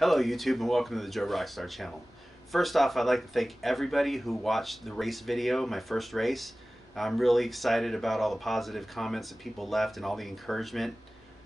Hello YouTube and welcome to the Joe Rockstar channel. First off, I'd like to thank everybody who watched the race video, my first race. I'm really excited about all the positive comments that people left and all the encouragement.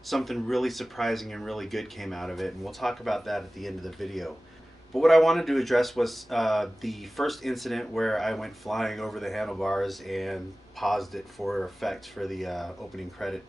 Something really surprising and really good came out of it and we'll talk about that at the end of the video. But what I wanted to address was uh, the first incident where I went flying over the handlebars and paused it for effect for the uh, opening credit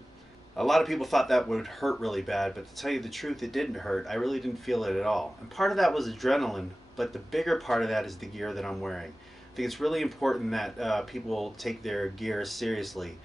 a lot of people thought that would hurt really bad, but to tell you the truth, it didn't hurt. I really didn't feel it at all. And part of that was adrenaline, but the bigger part of that is the gear that I'm wearing. I think it's really important that uh, people take their gear seriously.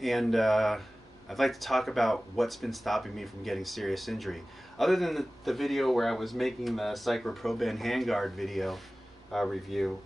And uh, I'd like to talk about what's been stopping me from getting serious injury. Other than the, the video where I was making the Cycra Pro handguard video uh, review,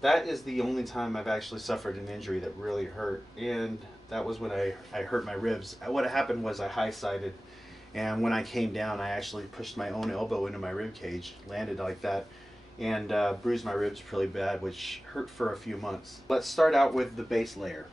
that is the only time I've actually suffered an injury that really hurt. And that was when I, I hurt my ribs. What happened was I high sided, and when I came down, I actually pushed my own elbow into my rib cage, landed like that, and uh, bruised my ribs pretty bad, which hurt for a few months. Let's start out with the base layer.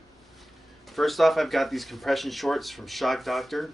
First off, I've got these compression shorts from Shock Doctor.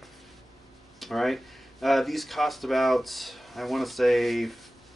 All right, uh, these cost about I want to say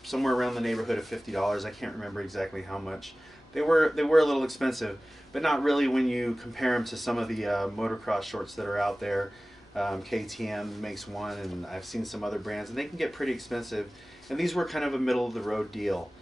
somewhere around the neighborhood of fifty dollars. I can't remember exactly how much. They were they were a little expensive but not really when you compare them to some of the uh, motocross shorts that are out there. Um, KTM makes one, and I've seen some other brands, and they can get pretty expensive. And these were kind of a middle of the road deal.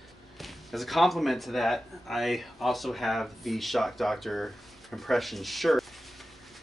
As a compliment to that, I also have the Shock Doctor compression shirt.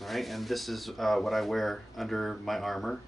All right, and this is uh, what I wear under my armor.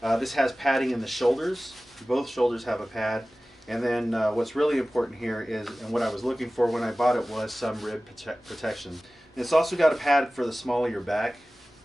Uh, this has padding in the shoulders. Both shoulders have a pad. And then uh, what's really important here is, and what I was looking for when I bought it was some rib prote protection. It's also got a pad for the small of your back.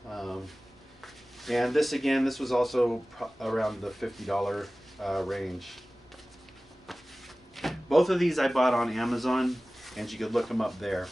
Um, and this again, this was also around the $50 uh, range. Both of these I bought on Amazon, and you could look them up there.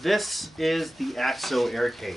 This is the AXO air cage.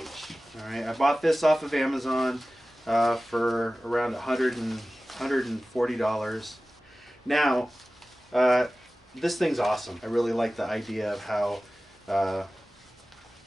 All right, I bought this off of Amazon uh, for around 100 and $140. Now, uh, this thing's awesome. I really like the idea of how uh,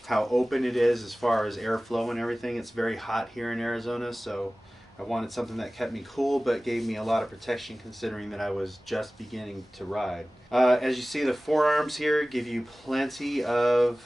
how open it is as far as airflow and everything. It's very hot here in Arizona, so I wanted something that kept me cool but gave me a lot of protection considering that I was just beginning to ride. Uh, as you see, the forearms here give you plenty of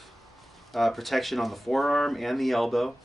uh, protection on the forearm and the elbow.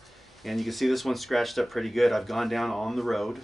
And you can see this one scratched up pretty good. I've gone down on the road.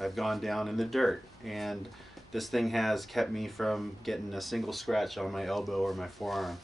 I've gone down in the dirt. And this thing has kept me from getting a single scratch on my elbow or my forearm.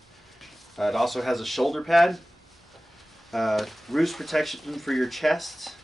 Uh, it also has a shoulder pad, uh, roost protection for your chest.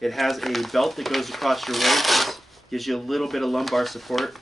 It has a belt that goes across your waist, gives you a little bit of lumbar support.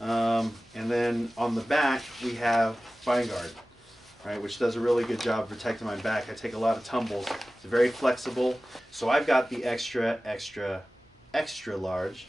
Um, and then on the back we have Spine Guard, right, which does a really good job protecting my back. I take a lot of tumbles. It's very flexible. So I've got the extra, extra, extra large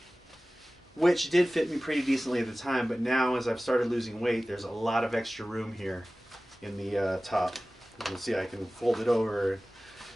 which did fit me pretty decently at the time, but now as I've started losing weight, there's a lot of extra room here in the uh, top. You can see I can fold it over.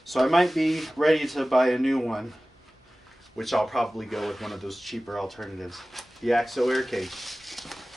So I might be ready to buy a new one, which I'll probably go with one of those cheaper alternatives. The AXO Air Cage.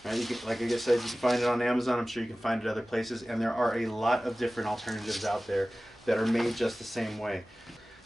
Right, can, like I said, you can find it on Amazon. I'm sure you can find it other places. And there are a lot of different alternatives out there that are made just the same way.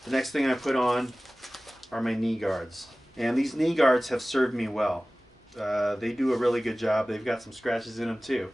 The next thing I put on are my knee guards. And these knee guards have served me well. Uh, they do a really good job. They've got some scratches in them too.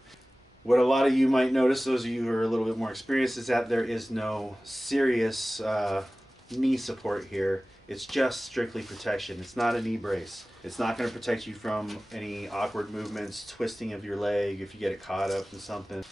What a lot of you might notice, those of you who are a little bit more experienced, is that there is no serious uh, knee support here. It's just strictly protection. It's not a knee brace. It's not going to protect you from any awkward movements, twisting of your leg if you get it caught up in something.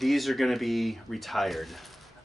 These are going to be retired.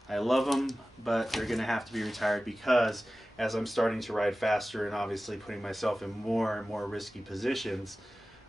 I love them, but they're going to have to be retired because as I'm starting to ride faster and obviously putting myself in more and more risky positions,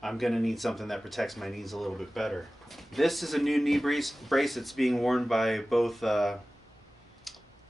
I'm going to need something that protects my knees a little bit better. This is a new knee brace, brace that's being worn by both uh,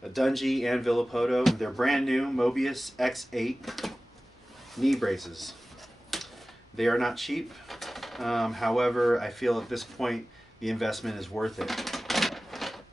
Dungey and Villopoto. They're brand new Mobius X8 knee braces. They are not cheap. Um, however, I feel at this point the investment is worth it.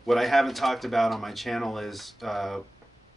What I haven't talked about on my channel is uh,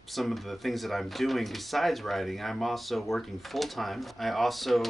some of the things that I'm doing besides riding. I'm also working full time. I also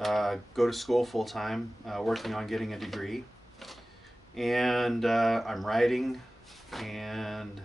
uh, go to school full time, uh, working on getting a degree. And uh, I'm writing, and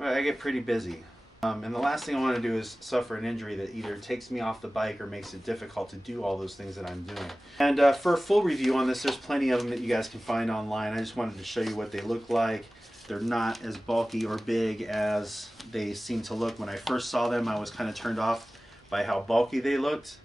I get pretty busy. Um, and the last thing I want to do is suffer an injury that either takes me off the bike or makes it difficult to do all those things that I'm doing. And uh, for a full review on this, there's plenty of them that you guys can find online. I just wanted to show you what they look like. They're not as bulky or big as they seem to look. When I first saw them, I was kind of turned off by how bulky they looked.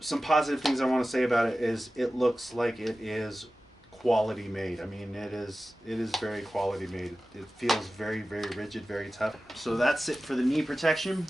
Some positive things I want to say about it is it looks like it is quality made. I mean, it is it is very quality made. It feels very very rigid, very tough. So that's it for the knee protection.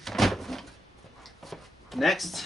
Next,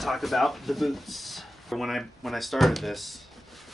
talk about the boots. When I when I started this,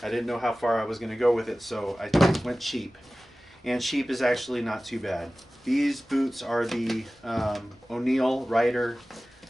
I didn't know how far I was going to go with it, so I went cheap. And cheap is actually not too bad. These boots are the um, O'Neal Rider,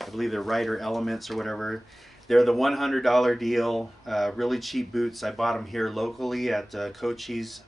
I believe they're Rider Elements or whatever. They're the $100 deal, uh, really cheap boots. I bought them here locally at uh, Cochise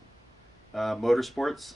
uh, Motorsports.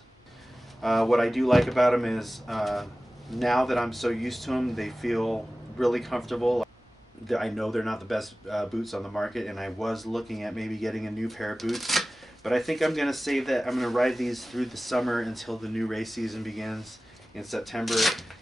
Uh, what I do like about them is uh, now that I'm so used to them, they feel really comfortable. I know they're not the best uh, boots on the market, and I was looking at maybe getting a new pair of boots. But I think I'm going to save that. I'm going to ride these through the summer until the new race season begins in September,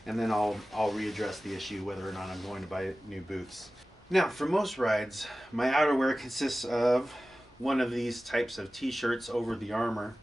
and then I'll I'll readdress the issue whether or not I'm going to buy new boots. Now, for most rides, my outerwear consists of one of these types of t-shirts over the armor,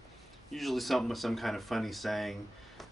usually something with some kind of funny saying.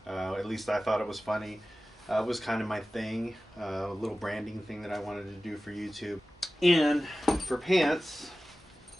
Uh, at least I thought it was funny. Uh, was kind of my thing, uh, a little branding thing that I wanted to do for YouTube. And for pants,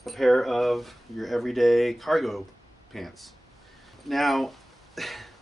a pair of your everyday cargo pants. Now,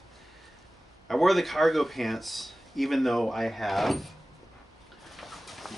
I wore the cargo pants even though I have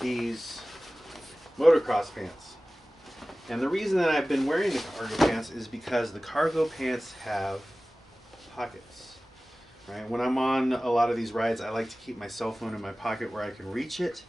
these motocross pants. And the reason that I've been wearing the cargo pants is because the cargo pants have pockets. Right? When I'm on a lot of these rides, I like to keep my cell phone in my pocket where I can reach it.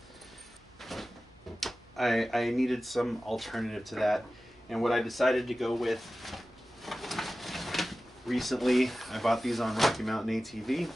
I, I needed some alternative to that. And what I decided to go with recently, I bought these on Rocky Mountain ATV.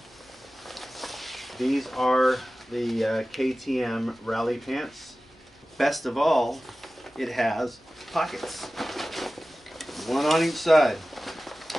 These are the uh, KTM Rally Pants. Best of all, it has pockets. One on each side.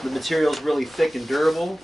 The material is really thick and durable.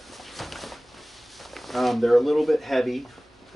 Um, they're a little bit heavy.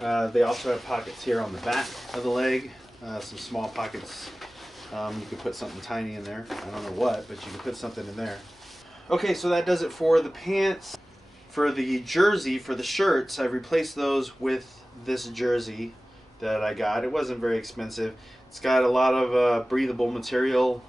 Uh, they also have pockets here on the back of the leg. Uh, some small pockets. Um, you could put something tiny in there. I don't know what, but you can put something in there. Okay, so that does it for the pants. For the jersey, for the shirts, I've replaced those with this jersey that I got. It wasn't very expensive. It's got a lot of uh, breathable material,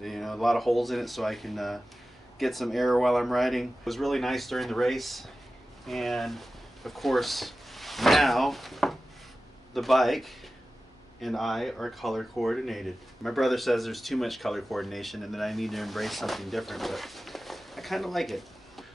you know, a lot of holes in it so I can uh, get some air while I'm riding. It was really nice during the race. And of course, now the bike and I are color coordinated. My brother says there's too much color coordination and that I need to embrace something different, but I kind of like it.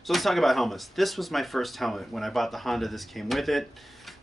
So let's talk about helmets. This was my first helmet. When I bought the Honda, this came with it.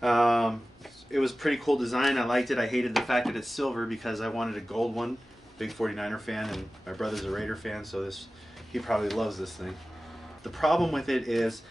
Um, it was pretty cool design. I liked it. I hated the fact that it's silver because I wanted a gold one. Big 49er fan, and my brother's a Raider fan, so this he probably loves this thing. The problem with it is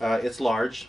uh, it's large,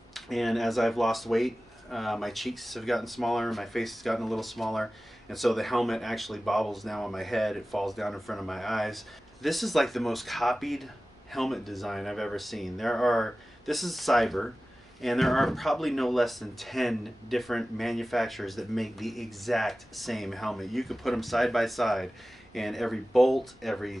and as I've lost weight, uh, my cheeks have gotten smaller, my face has gotten a little smaller, and so the helmet actually bobbles now on my head. It falls down in front of my eyes. This is like the most copied helmet design I've ever seen. There are, this is Cyber, and there are probably no less than 10 different manufacturers that make the exact same helmet. You could put them side by side, and every bolt, every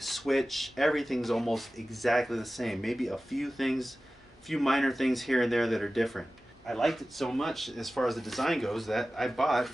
switch, everything's almost exactly the same. Maybe a few things, few minor things here and there that are different. I liked it so much as far as the design goes that I bought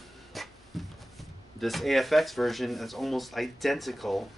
this AFX version that's almost identical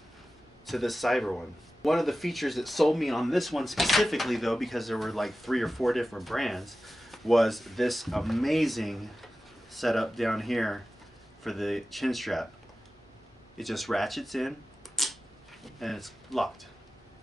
to this Cyber one. One of the features that sold me on this one specifically though, because there were like three or four different brands, was this amazing setup down here for the chin strap. It just ratchets in and it's locked.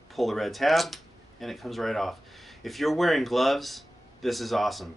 Pull the red tab and it comes right off. If you're wearing gloves, this is awesome.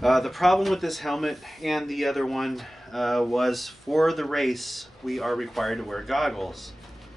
Uh, the problem with this helmet and the other one uh, was for the race, we are required to wear goggles.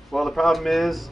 Well, the problem is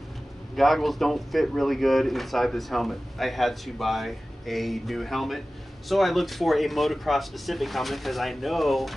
goggles don't fit really good inside this helmet. I had to buy a new helmet. So I looked for a motocross specific helmet because I know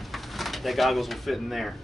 that goggles will fit in there.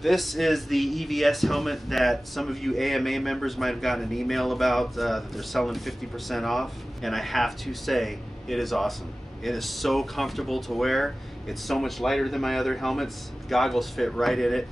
This is the EVS helmet that some of you AMA members might have gotten an email about uh, that they're selling 50% off. And I have to say, it is awesome. It is so comfortable to wear. It's so much lighter than my other helmets. Goggles fit right in it.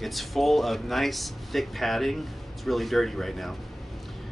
It's full of nice thick padding. It's really dirty right now.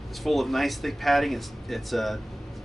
It's full of nice thick padding. It's it's uh,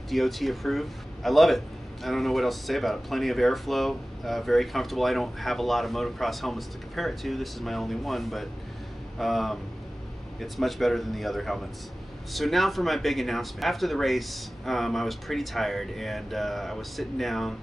DOT approved. I love it. I don't know what else to say about it. Plenty of airflow, uh, very comfortable. I don't have a lot of motocross helmets to compare it to. This is my only one, but um, it's much better than the other helmets. So now for my big announcement. After the race, um, I was pretty tired, and uh, I was sitting down,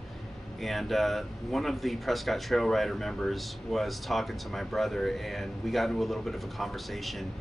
and uh, one of the Prescott Trail Rider members was talking to my brother, and we got into a little bit of a conversation,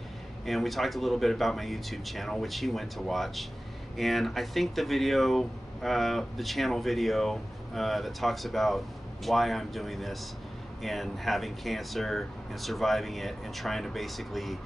and we talked a little bit about my YouTube channel, which he went to watch, and I think the video, uh, the channel video uh, that talks about why I'm doing this and having cancer and surviving it and trying to basically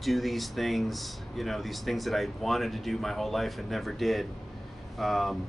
do these things, you know, these things that I wanted to do my whole life and never did. Um,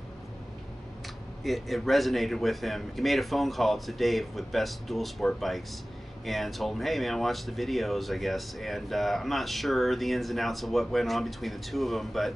it, it, resonated with him. He made a phone call to Dave with Best Dual Sport Bikes and told him, hey man, watch the videos, I guess. And uh, I'm not sure the ins and outs of what went on between the two of them, but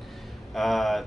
uh,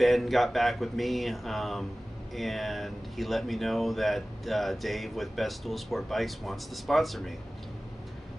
Ben got back with me um, and he let me know that uh, Dave with Best Dual Sport Bikes wants to sponsor me.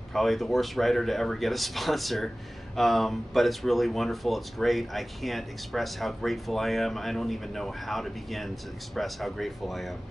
Probably the worst rider to ever get a sponsor, um, but it's really wonderful. It's great. I can't express how grateful I am. I don't even know how to begin to express how grateful I am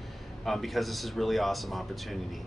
um, because this is really awesome opportunity.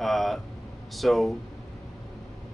Uh, so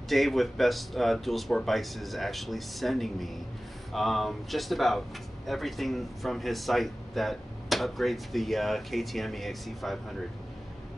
Dave with Best uh, Dual Sport Bikes is actually sending me um, just about everything from his site that upgrades the uh, KTM EXC 500.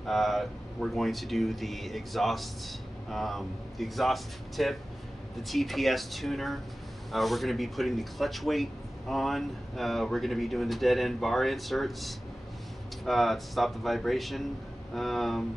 Uh, we're going to do the exhaust, um, the exhaust tip, the TPS tuner. Uh, we're going to be putting the clutch weight on. Uh, we're going to be doing the dead end bar inserts uh, to stop the vibration. Um,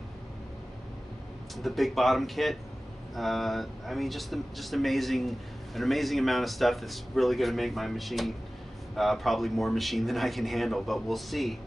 the big bottom kit. Uh, I mean, just just amazing, an amazing amount of stuff that's really going to make my machine uh, probably more machine than I can handle, but we'll see.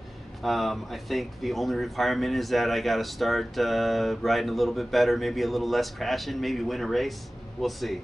Um, I think the only requirement is that I got to start uh, riding a little bit better, maybe a little less crashing, maybe win a race. We'll see.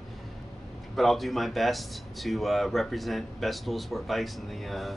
But I'll do my best to uh, represent best dual sport bikes in the uh,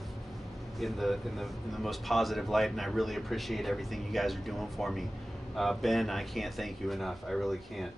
in the in the in the most positive light, and I really appreciate everything you guys are doing for me. Uh, ben, I can't thank you enough. I really can't.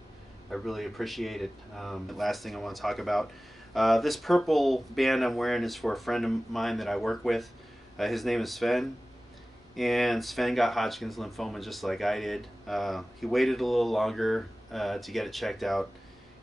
I really appreciate it. Um, the last thing I want to talk about uh, this purple band I'm wearing is for a friend of mine that I work with. Uh, his name is Sven. And Sven got Hodgkin's lymphoma just like I did. Uh, he waited a little longer uh, to get it checked out.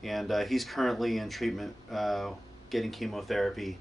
And uh, he's currently in treatment, uh, getting chemotherapy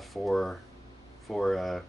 for, for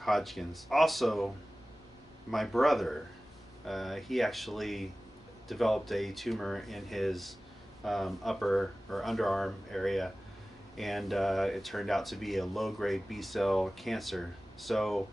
Hodgkin's. Also, my brother, he actually developed a tumor in his um, upper or underarm area, and uh, it turned out to be a low-grade B-cell cancer. So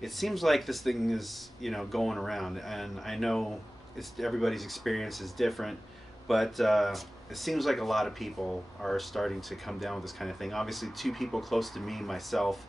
it seems like this thing is you know going around, and I know it's everybody's experience is different, but uh, it seems like a lot of people are starting to come down with this kind of thing. Obviously, two people close to me, myself,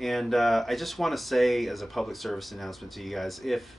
and uh, I just want to say as a public service announcement to you guys, if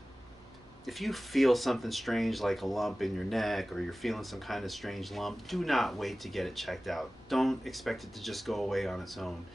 if you feel something strange like a lump in your neck or you're feeling some kind of strange lump, do not wait to get it checked out. Don't expect it to just go away on its own.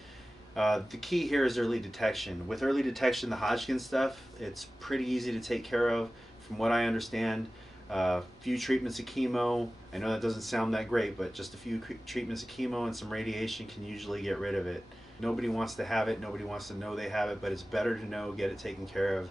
Uh, the key here is early detection. With early detection, the Hodgkin stuff, it's pretty easy to take care of. From what I understand, a uh, few treatments of chemo. I know that doesn't sound that great, but just a few treatments of chemo and some radiation can usually get rid of it. Nobody wants to have it. Nobody wants to know they have it, but it's better to know, get it taken care of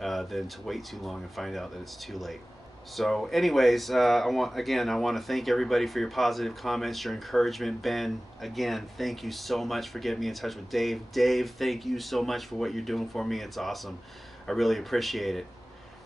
uh, than to wait too long and find out that it's too late. So, anyways, uh, I want again, I want to thank everybody for your positive comments, your encouragement. Ben, again, thank you so much for getting me in touch with Dave. Dave, thank you so much for what you're doing for me. It's awesome. I really appreciate it.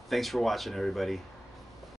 Thanks for watching, everybody.